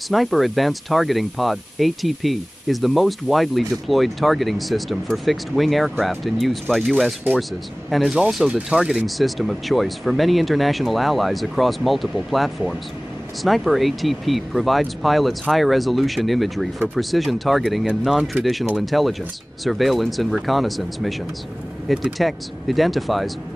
Sniper Advanced Targeting Pod, ATP, is the most widely deployed targeting system for fixed-wing aircraft in use by U.S. forces and is also the targeting system of choice for many international allies across multiple platforms. Sniper ATP provides pilots high-resolution imagery for precision targeting and non-traditional intelligence, surveillance and reconnaissance missions. It detects, identifies,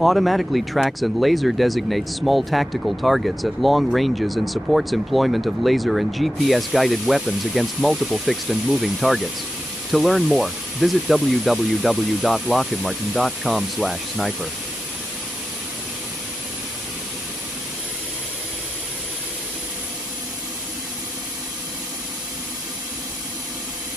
automatically tracks and laser designates small tactical targets at long ranges and supports employment of laser and GPS-guided weapons against multiple fixed and moving targets. To learn more, visit www.lockheedmartin.com/sniper.